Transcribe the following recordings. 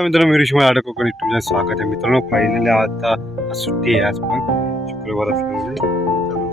मित्रांनो मी ऋषी अडक कोकणी तुमचं स्वागत आहे. मित्रांनो फायनली आता सुट्टी आहे आज पण. शुक्रवार असल्यामुळे. मित्रांनो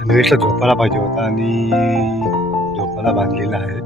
अन्वेषला झोपायला पाहिजे होता आणि झोपायला बांधलेला आहे.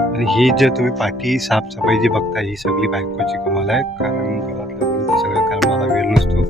आणि ही जे तुम्ही पाठी साफसफाई जी बघता ही सगळी बायकोची कमाल आहे. कारण घरातलं सगळं कामाला वेळ नसतो.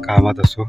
कामात असो.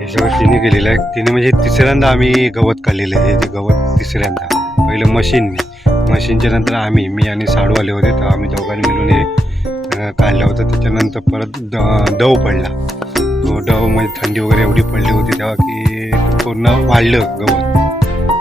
हे सगळं तिने केलेलं आहे. तिने म्हणजे तिसऱ्यांदा आम्ही गवत काढलेलं आहे. हे जे गवत तिसऱ्यांदा. पहिलं मशीनने मशीनच्या नंतर आम्ही मी आणि साडूवाले होते तर आम्ही दोघांनी मिळून हे काढलं होतं. त्याच्यानंतर परत द दव पडला. तो दव म्हणजे थंडी वगैरे एवढी पडली होती तेव्हा की पूर्ण वाढलं गवत.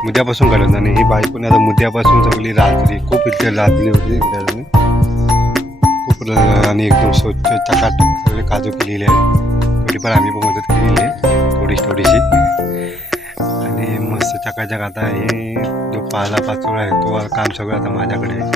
मुद्यापासून काढलं आणि ही बायकोने आता मुद्यापासून सगळी रात्री खूप इथे रात्री होती त्याच्याने. खूप आणि एकदम स्वच्छ चकाटक सगळे काजू केलेले आहे थोडीफार आम्ही पण मदत केलेली आहे थोडीशी थोडीशी. आणि मस्त चकाचक आता हे जो पाला पाचोळा आहे. तो काम सगळं आता माझ्याकडे आहे.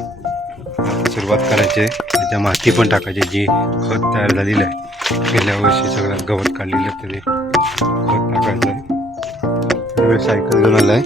सुरुवात करायची आहे. त्याच्या माती पण टाकायची जी खत तयार झालेलं आहे. गेल्या वर्षी सगळं गवत काढलेलं आहे ते खत टाकायचं आहे. सायकल घेऊन आलाय.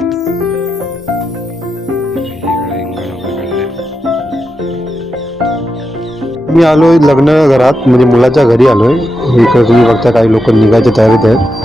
मी आलोय लग्न घरात. म्हणजे मुलाच्या घरी आलोय. इकडे तुम्ही बघता काही लोक निघायच्या तयारीत आहेत.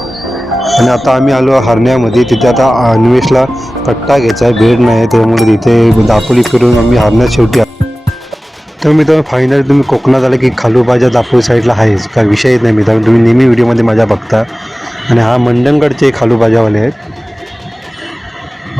आणि आता आम्ही आलो हरण्यामध्ये. तिथे आता अन्वेषला कट्टा घ्यायचा आहे. बेड नाही आहे त्यामुळे तिथे दापोली फिरून आम्ही हरण्यात शेवटी आलो. तर मित्रांनो फायनली तुम्ही कोकणात आलं की खालूबाजा दापोली साईडला आहेच. काय विषयच नाही मित्रांनो. तुम्ही नेहमी व्हिडिओमध्ये माझ्या बघता. आणि हा मंडणगडचे खालूबाजावाले आहेत.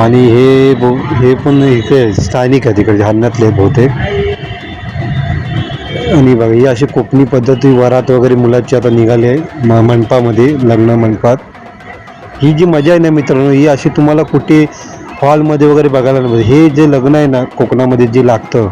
आणि हे बो हे पण इथे स्थानिक आहे तिकडचे हरण्यातले आहेत बहुतेक. आणि बघा ही अशी कोकणी पद्धती वरात वगैरे मुलाची आता निघाली आहे. म मंडपामध्ये लग्न मंडपात. ही जी मजा आहे ना मित्रांनो ही अशी तुम्हाला कुठे हॉलमध्ये वगैरे बघायला नाही हे जे लग्न आहे ना कोकणामध्ये जे लागतं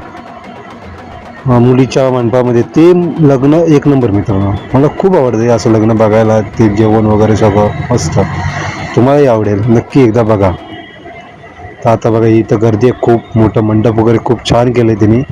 मुलीच्या मंडपामध्ये ते लग्न एक नंबर मित्रांनो. मला खूप आवडतं हे असं लग्न बघायला ते जेवण वगैरे सगळं मस्त. तुम्हालाही आवडेल नक्की एकदा बघा. तर आता बघा इथं गर्दी आहे खूप मोठं मंडप वगैरे खूप छान केलं आहे त्यांनी.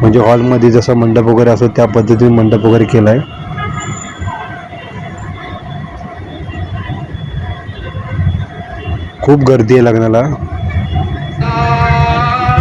म्हणजे हॉलमध्ये जसं मंडप वगैरे असं त्या पद्धतीने मंडप वगैरे केला आहे खूप गर्दी आहे लग्नाला.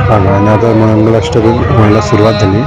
बघा आणि आता मंगलाष्टमी व्हायला सुरुवात झाली.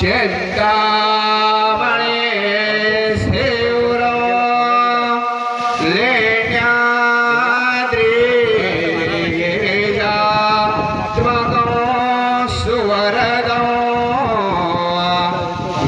चिंतामणे शिवरो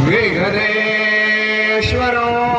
विघ्नेश्वरो।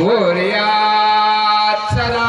कुर्यात् सदा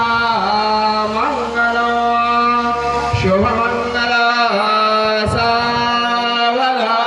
मङ्गलो शुभमङ्गल सावधा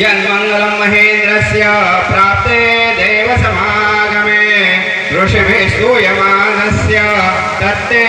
यन्मङ्गलं महेन्द्रस्य प्राप्ते देवसमागमे ऋषिभिः सूयमानस्य तत्ते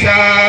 ঈশা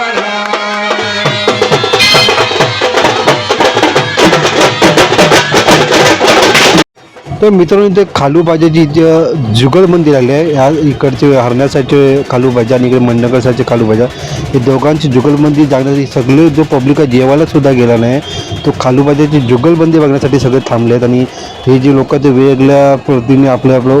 तर मित्रांनो इथे खालूबाजाची जे मंदिर आले आहे. ह्या इकडचे हरण्यासाचे खालूबाजा आणि इकडे मंडळसाचे खालूबाजा हे दोघांची जुगलबंदी जाण्यासाठी सगळे जो पब्लिक आहे जेवायला सुद्धा गेला नाही. तो खालूबाजाची जुगलबंदी बघण्यासाठी सगळे थांबले आहेत आणि हे जे लोक ते वेगळ्या पद्धतीने आपलं आपलं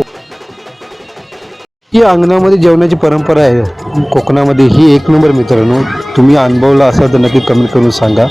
ही अंगणामध्ये जेवणाची परंपरा आहे. कोकणामध्ये ही एक नंबर मित्रांनो. तुम्ही अनुभवला असाल तर नक्की कमेंट करून सांगा.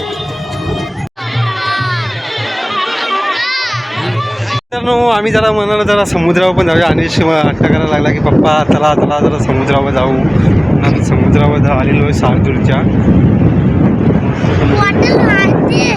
मित्रांनो आम्ही जरा म्हणाला जरा समुद्रावर पण जाऊया. आणि हट्ट करायला लागला की पप्पा चला चला जरा समुद्रावर जाऊ. आता समुद्रावर जा- आलेलो आहे सारदूरच्या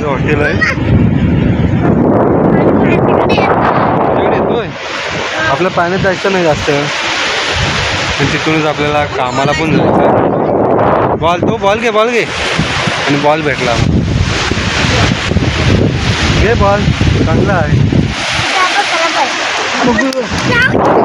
हॉटेल आहे. आपल्या पाण्यात जायचं नाही जास्त. आणि तिथूनच आपल्याला कामाला पण जायचं बॉल तो बॉल घे बॉल घे. आणि बॉल भेटला. घे बॉल चांगला आहे. Mùi.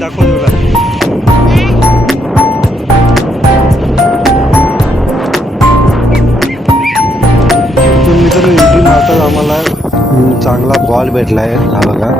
तू पाण्यात दाखव तुला तर आम्हाला. चांगला बॉल भेटला आहे हा बघा.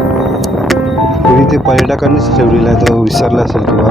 तुम्ही ते पर्यटकांनीच ठेवलेला आहे तो विसरला असेल किंवा.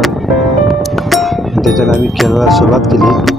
त्याच्यात आम्ही खेळायला सुरुवात केली.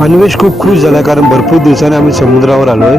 अन्वेष खूप खुश झाला कारण भरपूर दिवसाने आम्ही समुद्रावर आलो आहे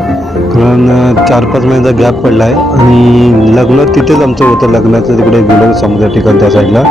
कारण चार पाच महिन्याचा गॅप पडला आहे आणि लग्न तिथेच आमचं होतं. लग्नाचं तिकडे गेलो समुद्र ठिकाण त्या साईडला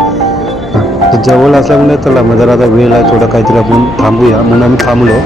तर जवळ असल्यामुळे चला मग जरा आता वेळ आहे. थोडं काहीतरी आपण थांबूया. म्हणून आम्ही थांबलो.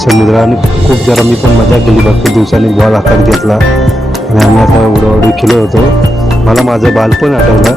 समुद्राने खूप जरा मी पण मजा केली. भरपूर दिवसांनी बॉल हातात घेतला. आणि आम्ही आता उडवडी खेळत होतो. मला माझं बालपण आठवलं.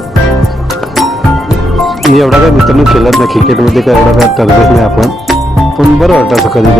मी एवढा काय मित्रांनो खेळत नाही. क्रिकेटमध्ये काय एवढा काय तरबेज नाही आपण. पण बरं वाटतं असं कधी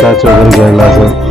कॅच वगैरे घ्यायला असं.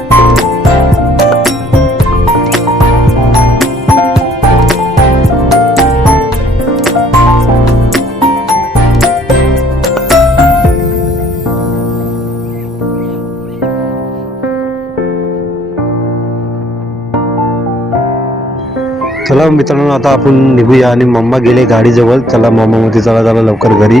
चला मित्रांनो आता आपण निघूया आणि मम्मा गेले गाडीजवळ. चला मम्मा मध्ये चला चला लवकर घरी.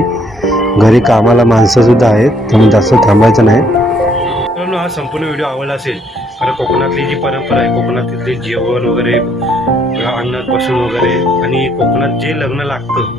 घरी कामाला माणसं सुद्धा आहेत त्यामुळे जास्त थांबायचं नाही. मित्रांनो हा संपूर्ण व्हिडिओ आवडला असेल कारण कोकणातली जी परंपरा आहे कोकणातले जेवण वगैरे अंगणात बसून वगैरे आणि कोकणात जे लग्न लागतं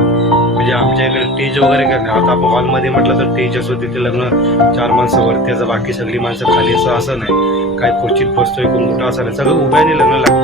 म्हणजे आमच्या इकडे टेज वगैरे काय नाही. आता आपण हॉलमध्ये म्हटलं तर टेज असो तिथे लग्न चार माणसं वरती असं बाकी सगळी माणसं खाली असं असं नाही. काय खुर्चीत बसतोय कोण कुठं असं नाही. सगळं उभ्याने लग्न लागतं.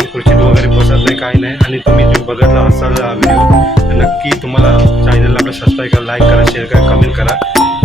ते खुर्चीत वगैरे बसत नाही काही नाही. आणि तुम्ही जो बघितला असाल व्हिडिओ नक्की तुम्हाला चॅनलला आपलं सबस्क्राईब करा लाईक करा शेअर करा कमेंट करा.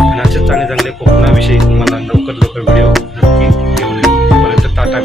आणि असे चांगले चांगले कोकणाविषयी तुम्हाला लवकर लवकर व्हिडिओ नक्की घेऊन येऊ. पर्यंत टाटा